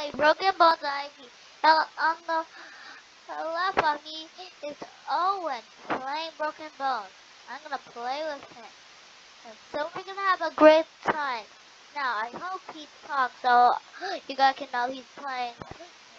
play Broken Bones Ivy. Now, on the left of me is Owen playing Broken Bones. I'm gonna play with him. And so we're gonna have a great time. Now, I hope he talks so you guys can know he's playing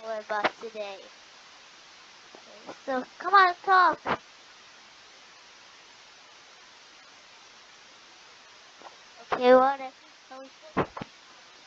with us today. So, come on, talk. Okay, what if we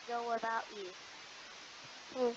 go without you? Okay,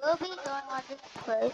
we'll be going on this place.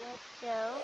Let's go.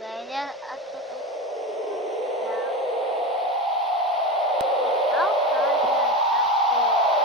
Kayaknya aku tuh ya. How far did I actually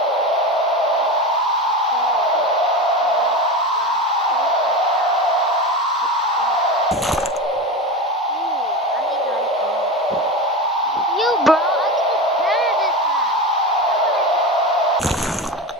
You bro, I can do better than that.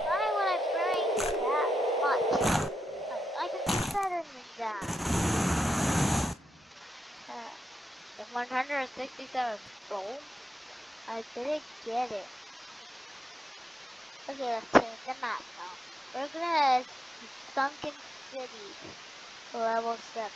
Why would I bring that much? I can do better than that. Uh, the 167 gold? I didn't get it. Okay, let's change the map now. We're gonna Sunken City, level 7.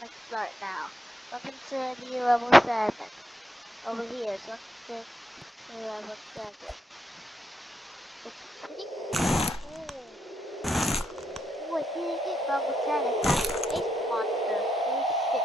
Let's start now. Sunken City, level 7. Over here, Sunken City, level 7. It's pretty cool. Ooh, I didn't get level 7. That's a monster. Ooh, shit.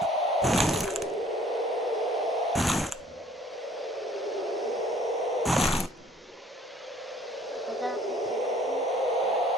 We're gonna continue.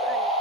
Alright.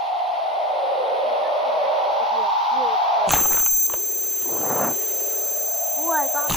Ooh, I got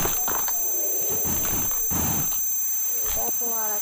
That's a lot of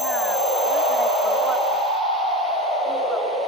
time. We're gonna go up and see what we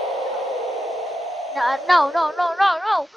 No, no, no, no, no!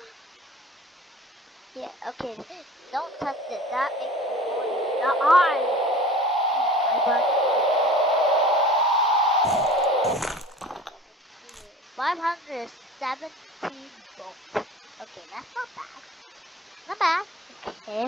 Yeah, okay. Don't touch it. That makes me worry. Not I! My butt. 517 volts. Okay, that's not bad. Not bad. Okay.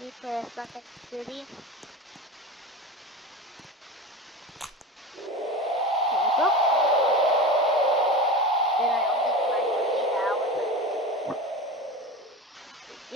We play a second city. Okay, book. Then I only play for 8 hours.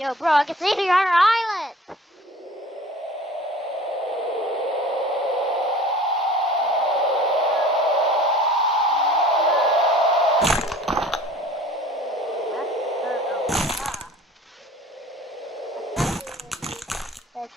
Yo, bro, I can see you're on an island!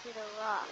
To the rock.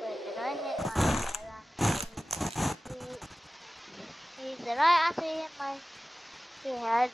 Wait, did I hit my head? Please, please, did I actually hit my head?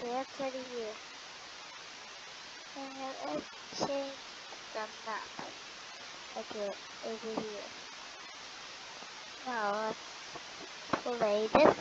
Okay, that's already here. And let's change the map. Okay, over here. Now let's play this.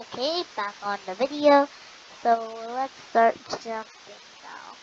Okay, back on the video. So let's start jumping now.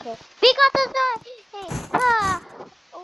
Okay, we got the sun! Hey, ah! Ooh,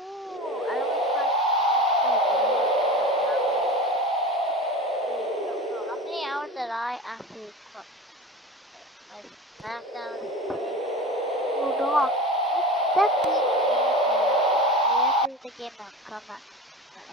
I don't How many hours did I actually cook? I smack down. Oh no. That's the game. We have to leave the game now. Come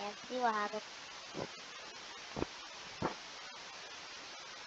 and see what happens.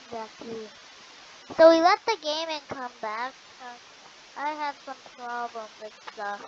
Exactly. So we left the game and come back. I had some problems with the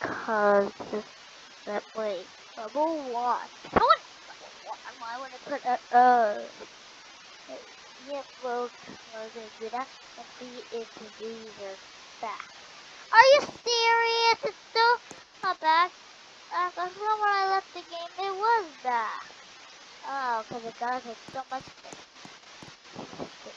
cause that wait level one. How would? Why would I put a uh? Yeah, well, was it good and be introducer back. Are you serious? It's still not back. Uh, cause when I left the game, it was back. Oh, cause it does it so much.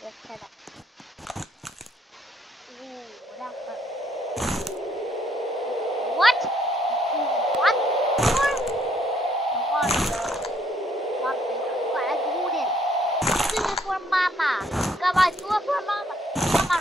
Let's up.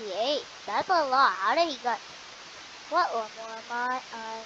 58. That's a lot. How did he get... What level am I? I'm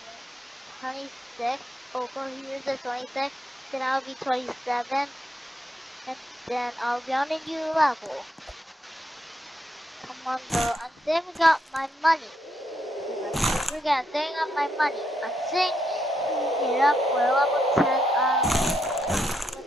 26. Oh, go here's a 26. Then I'll be 27. And then I'll be on a new level. Come on, bro. I'm saving up my money. We're gonna save up my money. I'm saving it up for level 10 um,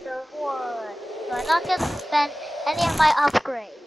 the reward. So I'm not gonna spend any of my upgrades.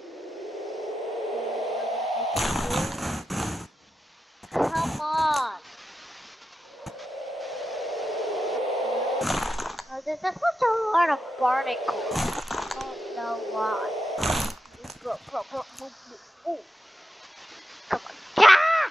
Oh, this is such a lot of barnacles. I don't know why. Go, move, move. Ooh. Come on. Yeah!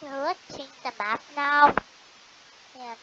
So let's change the map now. And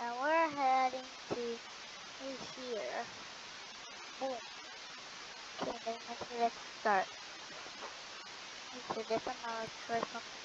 now we're heading to here. Boom. Okay, then let's start. Okay, this one now let's try something.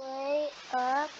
Way up.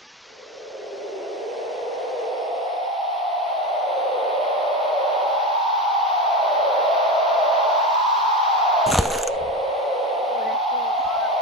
Oh, that's so hard.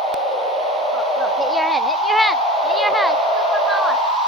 Look, look, hit your head, hit your head, hit your head. Super power. Everybody.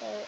That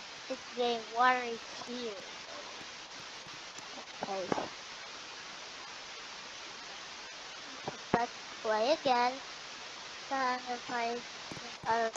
getting watery here. Play again. Then I'm gonna try some other.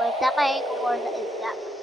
Or that my ankle or is that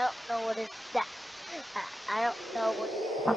I don't know what is that. I, I don't know what it is.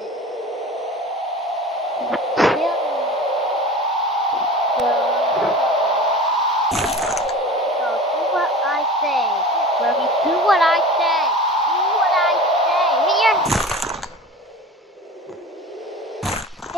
So, do what I say. Remy, do what I say. Do what I say. Hit your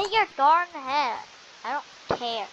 Hit your darn head. I don't care.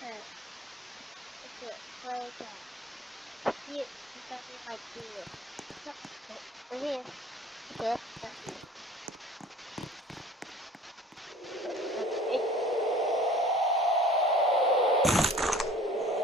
Alright. Let's do it. Play again. You think we might do it. Oh, here. Okay.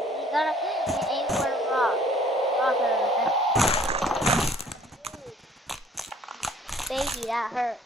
You gotta aim for rock. Rock. Baby, that hurt.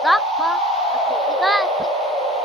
Stop, Mom. Okay, you gotta.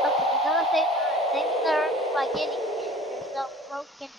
Okay, you gotta save save the by getting yourself broken.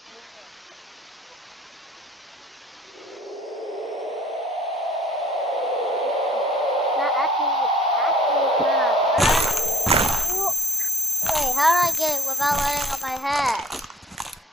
That actually, actually kind of hurt. Ooh. Wait, how do I get it without landing on my head?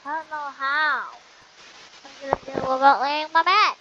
I don't know how. I'm gonna do it without landing on my back.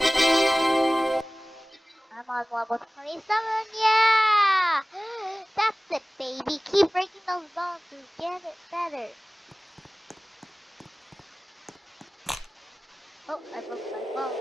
I'm on level 27, yeah! That's it, baby. Keep breaking those bones to get it better. Oh, I broke my bone.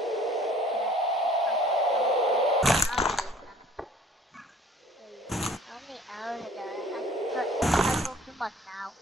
Many hours ago? I broke, I broke too much now.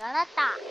I'm gonna die.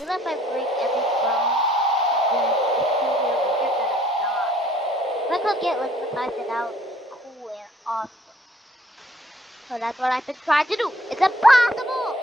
Even if I break every bone, then it's two years later that I die. I could get liquematized, that would be cool and awesome. So that's what I've been trying to do. It's impossible!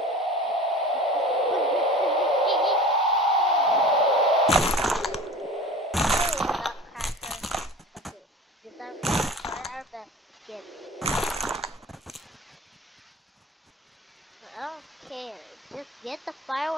I don't care. Just get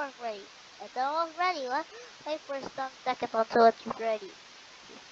the firework ready. It's almost ready. Let's wait for some seconds until it's ready.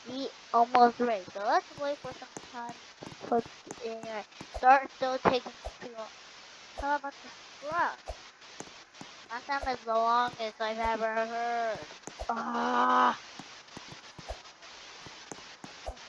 See, almost ready. So let's wait for some time. In here. Start still taking too long. How about the scrub? That sound is the longest I've ever heard. Ah.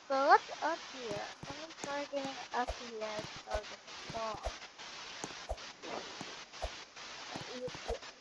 So let's up here. Let me start getting up here of the song.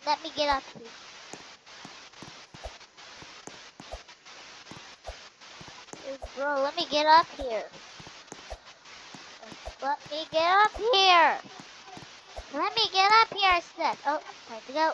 Let me get up here. Bro, let me get up here. Let me get up here. Let me get up here, I said. Oh, time to go.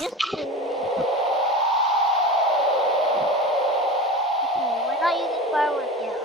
Okay, we're not using fireworks yet.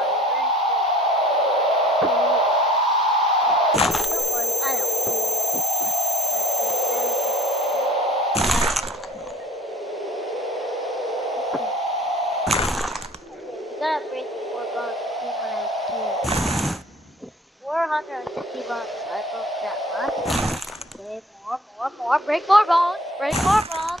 Break more bones, break more bones.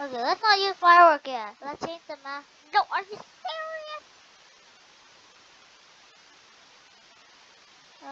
Okay, let's not use firework yet. Let's change the map. No, are you serious?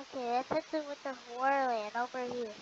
Okay, let's hit it with the whirlwind over here.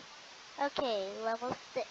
Okay, level 6.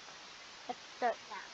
Let's start now.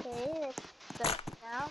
Okay, let's start now.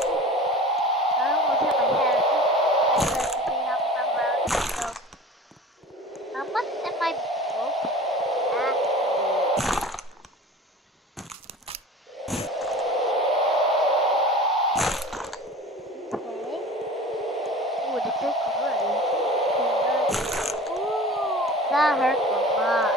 That hurts a lot.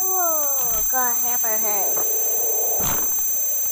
Ooh, got hammerhead.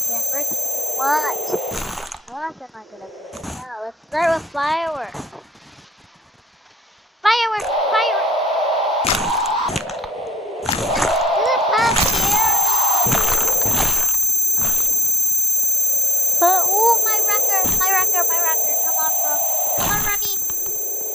Yeah, hurts too much. What else am I gonna do? Now, let's start with fireworks. Fireworks! Fireworks! Is it past? But, ooh, my record, my record, my record. Come on, bro. Come on, Remy.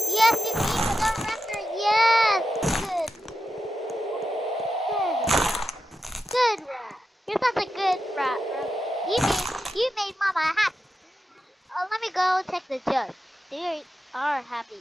Yes, you beat the record. Yes. Good. Good. Good rat. You're such a good rat, bro. You made, you made Mama happy. Let me go check the judge. They are happy.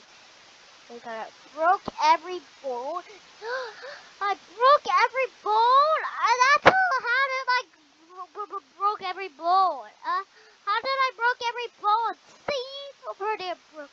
They got broke every bone. I broke every bone. Uh, that's all. How did I broke every bone? Uh, how did I broke every bone? See, over there broke.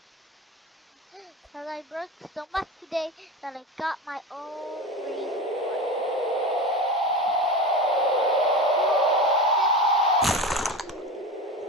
Cause I broke so much today that I got my own reward.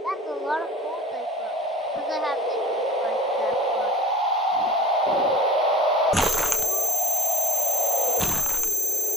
That's a lot of gold I broke. Cause I have extra like that one.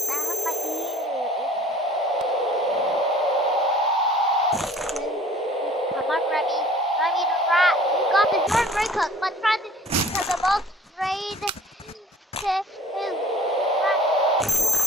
I have my ears. Come on, Remy. Remy the rat. Got this. You're a great cook. Let's try to the most afraid to is